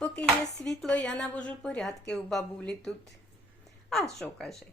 поки є світло, я навожу порядки у бабулі тут. А що каже?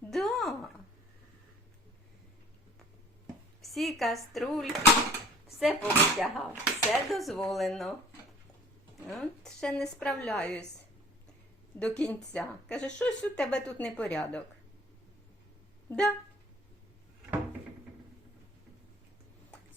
Да. Всі каструльки, все повитягав, все дозволено. От ще не справляюсь до кінця. Каже, щось у тебе тут непорядок. Да.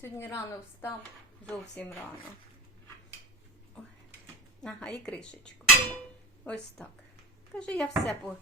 Сьогодні рано встав, зовсім рано. Ага, і кришечку. Ось так. Каже, я все по.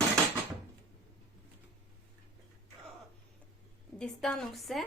Дістану все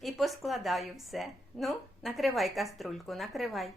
і поскладаю все. Ну, накривай каструльку, накривай.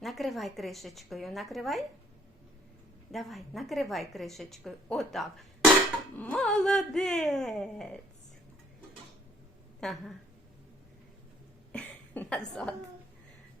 Накривай кришечкою, накривай. Давай, накривай кришечкою. Отак. Молодець. Ага. Назад.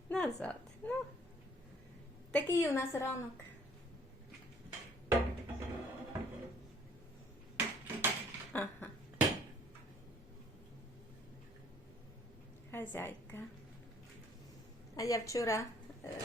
Назад. Ну, такий у нас ранок. Ага. Хазяйка. А я вчора е,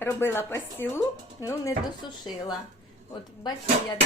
робила пастилу, ну не досушила. От бачите, я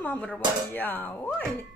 мама моя, ой.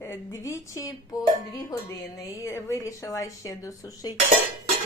Е, Двічі по дві години. І вирішила ще досушити.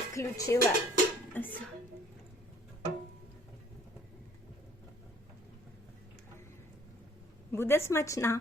Включила. Ось. Буде смачна.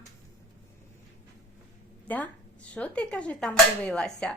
Да? Що ти, каже, там дивилася?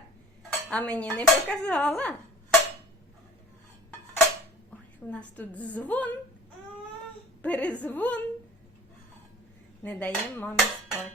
А мені не показала. Ой, у нас тут дзвон, перезвон. Не дає мамі спати.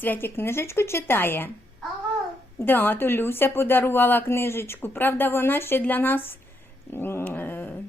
Святі книжечку читає. Да, то Люся подарувала книжечку. Правда, вона ще для нас е,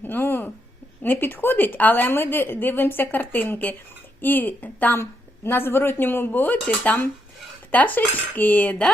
ну, не підходить, але ми дивимося картинки. І там на зворотньому боці там пташечки, да?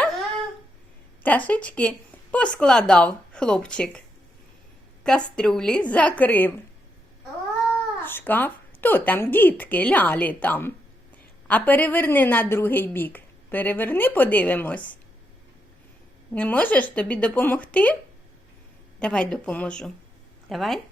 Пташечки поскладав хлопчик. Каструлі закрив шкаф. Хто там? Дітки, лялі там. А переверни на другий бік. Переверни, подивимось. Не можеш тобі допомогти? Давай допоможу. Давай.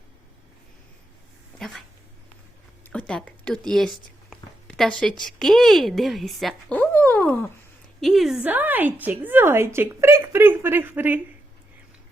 Давай. Отак, тут є пташечки. Дивися. О! І зайчик, зайчик. Прих, прих, прих, прих.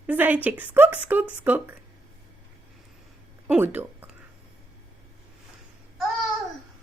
Зайчик, скок, скок, скок. Удок.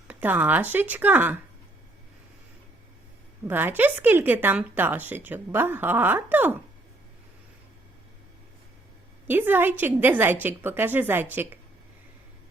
Пташечка. Бачиш, скільки там пташечок? Багато. І зайчик. Де зайчик? Покажи зайчик.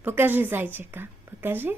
Покажи зайчика. Покажи.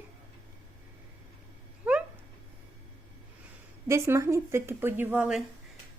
Десь магнітики подівали.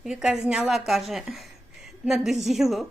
Віка зняла, каже, надоїло.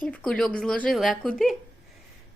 І в кульок зложили, а куди?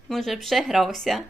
Може, б ще грався.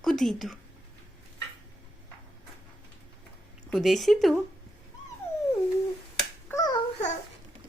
Куди йду? Кудись іду.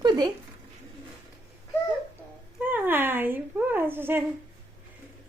Куди? Ай, Боже.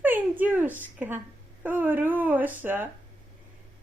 Фендюшка. Хороша.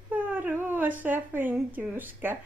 Хороша фендюшка.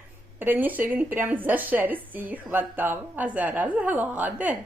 Раніше він прям за шерсть її хватав, а зараз гладе.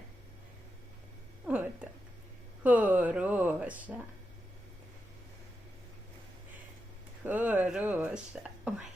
Отак. Хороша. Хороша. Ой.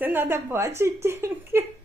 Це треба бачити тільки.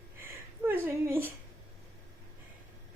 Боже мій.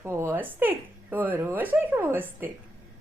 Хвостик. Хороший хвостик.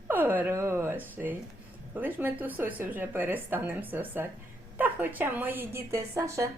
Хороший. Коли ж ми ту сосю вже перестанемо сосати. Та хоча мої діти Саша,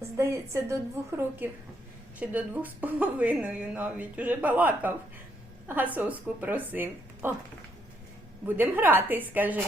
здається, до двох років чи до двох з половиною навіть уже балакав, а соску просив. О, будемо грати, скажи.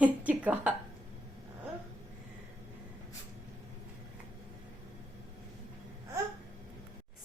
Тіка.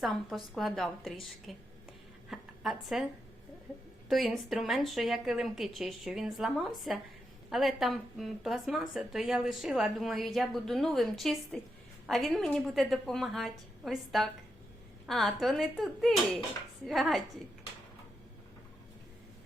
Сам поскладав трішки. А це той інструмент, що я килимки чищу. Він зламався, але там пластмаса, то я лишила, думаю, я буду новим чистити, а він мені буде допомагати. Ось так. А, то не туди, святик.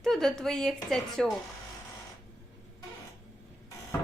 То до твоїх цяцьок.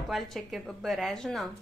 пальчики обережно.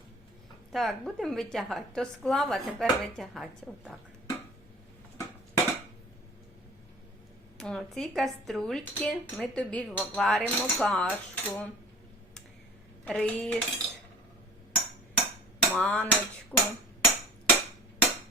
Так, будемо витягати. То склав, а тепер витягати. Отак. О, ці каструльки ми тобі варимо кашку, рис, маночку.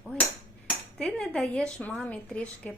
Ой, ти не даєш мамі трішки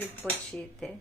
відпочити.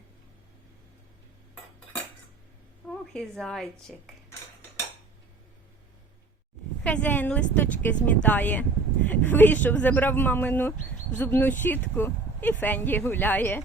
Ох і зайчик. Хазяїн листочки змітає. Вийшов, забрав мамину зубну щітку і Фенді гуляє.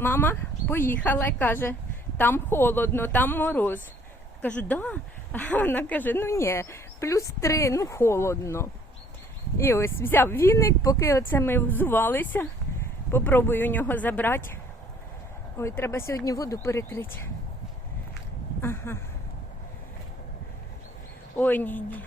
Мама поїхала і каже, там холодно, там мороз. Кажу, да. А вона каже, ну ні, плюс три, ну холодно. І ось взяв віник, поки оце ми взувалися. Попробую у нього забрати. Ой, треба сьогодні воду перекрити. Ага. Ой, ні, ні.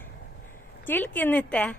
Тільки не те.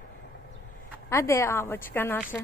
А де авочка наша?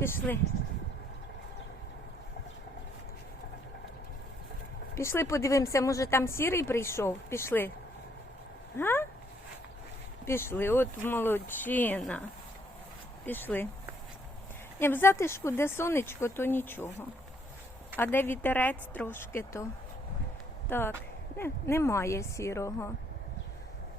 Пішли. Пішли подивимося, може там сірий прийшов. Пішли. Га? Пішли, от молодчина. Пішли. Ні, в затишку, де сонечко, то нічого. А де вітерець трошки, то так, не, немає сірого.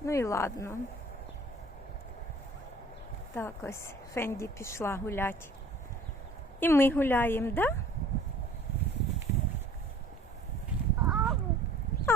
Ну і ладно. Так ось Фенді пішла гуляти. І ми гуляємо, да?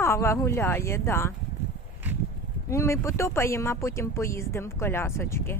Ава гуляє, да. Ми потопаємо, а потім поїздимо в колясочки.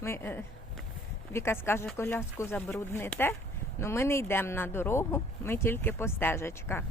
Ми, е, Віка скаже, коляску забрудните, але ми не йдемо на дорогу, ми тільки по стежечках.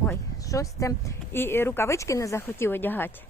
Ой, щось це. І, рукавички не захотів одягати.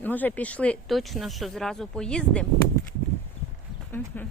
Може, пішли точно, що зразу поїздимо. Угу.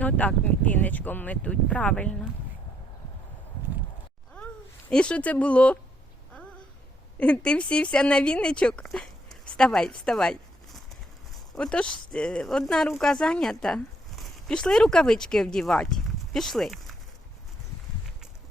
Отак віничком ми тут, правильно. І що це було? Ти всівся на віничок? Вставай, вставай. Отож, е, одна рука зайнята. Пішли рукавички вдівати. Пішли.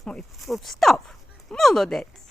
Ой, встав. Молодець.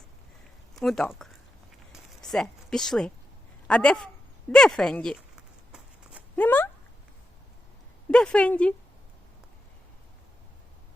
Отак. Все, пішли. А де, де Фенді? Нема? Де Фенді?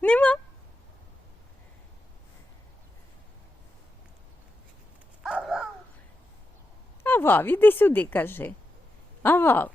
Нема? Авав, іди сюди, кажи. Авав.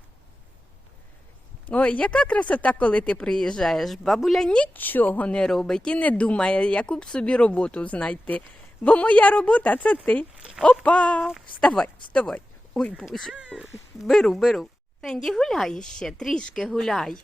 Ой, яка красота, коли ти приїжджаєш. Бабуля нічого не робить і не думає, яку б собі роботу знайти. Бо моя робота це ти. Опа! Вставай, вставай. Ой, боже, ой, беру, беру. Фенді, гуляй ще, трішки гуляй.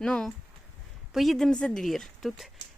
Ну, поїдемо за двір. Тут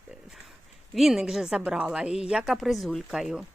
е, віник же забрала і я капризулькаю.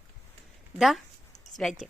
Да, Святик?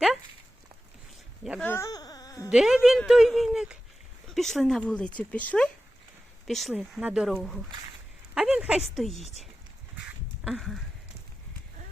Да? Я вже... Де він той віник? Пішли на вулицю, пішли? Пішли на дорогу. А він хай стоїть. Ага.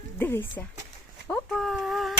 Дивися. Опа!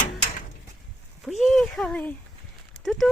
Поїхали. Ту-ту.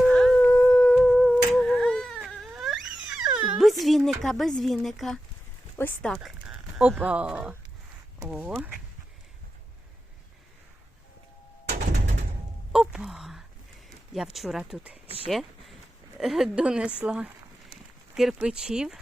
Без вінника, без вінника. Ось так. Опа. О. Опа. Я вчора тут ще е, донесла кирпичів.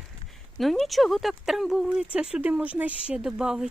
Ну нічого, так трамбується, сюди можна ще додати.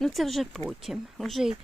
Ну це вже потім. Уже...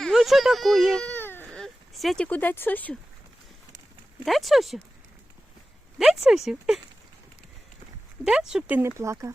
Ну що таке? Святіку дать сосю? Дать сосю? Дать сосю? Дать, щоб ти не плакав.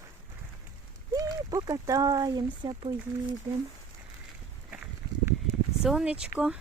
І покатаємося, поїдемо. Сонечко.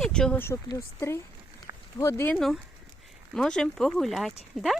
Нічого, що плюс три годину можемо погуляти. Да?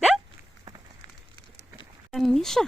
Да? Там Міша?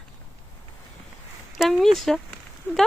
Там Міша, да?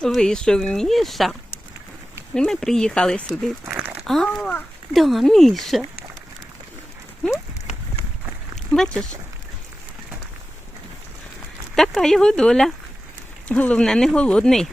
Вийшов Міша. І ми приїхали сюди. А, да, Міша. М? Бачиш? Така його доля. Головне, не голодний.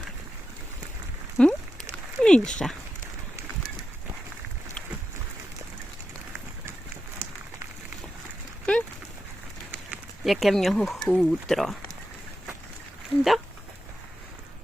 М? Яке в нього хутро. Да?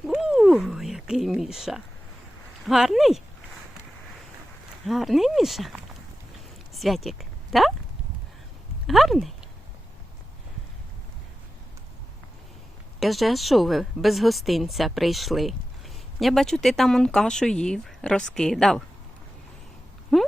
У, який Міша. Гарний? Гарний Міша? Святик, так? Да? Гарний? Каже, а що ви без гостинця прийшли? Я бачу, ти там он кашу їв, розкидав. М?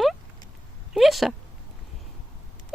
М? Міша?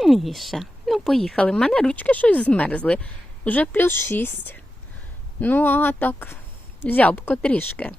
Міша, ну поїхали. В мене ручки щось змерзли. Вже плюс шість. Ну, а так, зябко трішки.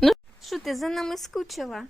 Ну, що ти за нами скучила?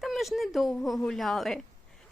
Та ми ж недовго гуляли.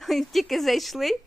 Тільки зайшли.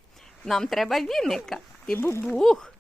Нам треба віника. Ти бубух.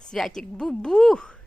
Святік бубух.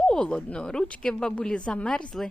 Холодно, ручки в бабулі замерзли.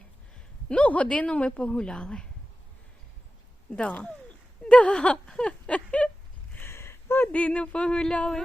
Ну, годину ми погуляли. Да. Да. Годину погуляли.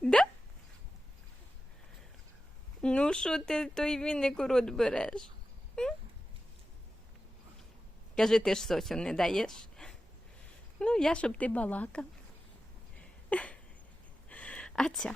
Да? Ну, що ти той віник у рот береш? Кажи, ти ж сосю не даєш. Ну, я щоб ти балакав. А ця,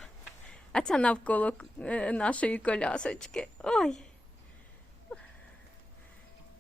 а ця навколо е, нашої колясочки. Ой.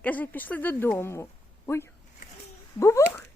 Кажи, пішли додому. Ой. Бубух?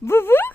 Бубух?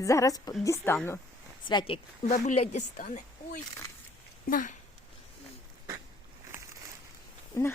Зараз дістану. Святік, бабуля дістане. Ой. На. На.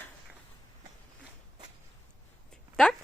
Так?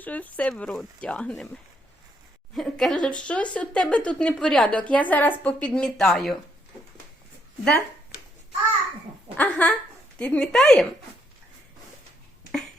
Щось все в рот тягнемо. Каже, щось у тебе тут непорядок, я зараз попідмітаю. Да? Ага, підмітаємо?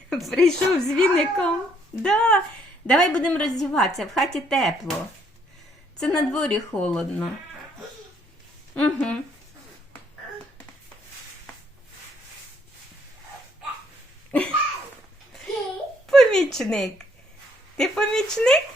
Прийшов з віником. Да. Давай будемо роздіватися, в хаті тепло. Це на дворі холодно. Угу. Помічник. Ти помічник?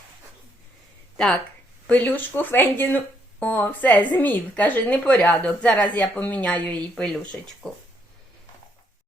Так, пелюшку Фендіну. О, все, змів. Каже, непорядок. Зараз я поміняю їй пелюшечку.